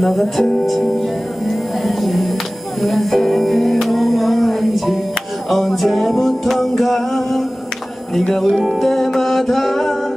나 같은 사람인지 언제부턴가 네가 울 때마다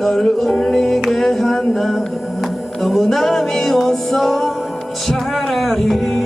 너를 울리게 하나. 너무나 미웠어 차라리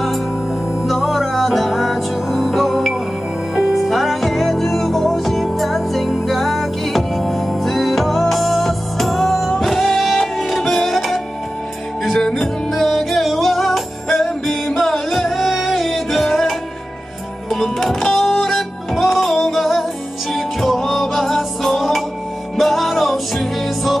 쉬서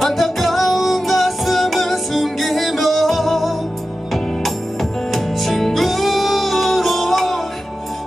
안타까운 가슴을 숨기며 친구로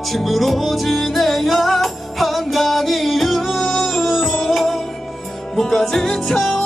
친구로 지내야 한다는 이유로 목까지 차오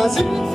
Brasil.